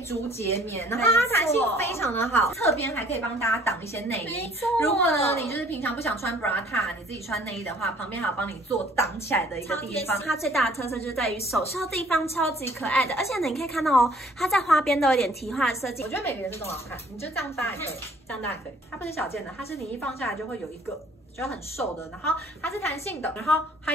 竹节棉，然后它弹性非常的好，侧边还可以帮大家挡一些内衣。没错，如果呢你就是平常不想穿 bra t 你自己穿内衣的话，旁边还有帮你做挡起来的一个地方。它最大的特色就在于手袖地方超级可爱的，而且呢你可以看到哦，它在花边都有点提花的设计。我觉得每个人色都好看，你就这样搭也可以，这样搭也可以。它不是小件的，它是你一放下来就会有一个，就很瘦的，然后它是弹性的，然后它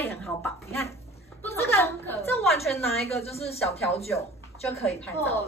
也很好绑，你看。这个这完全拿一个就是小调酒就可以拍照。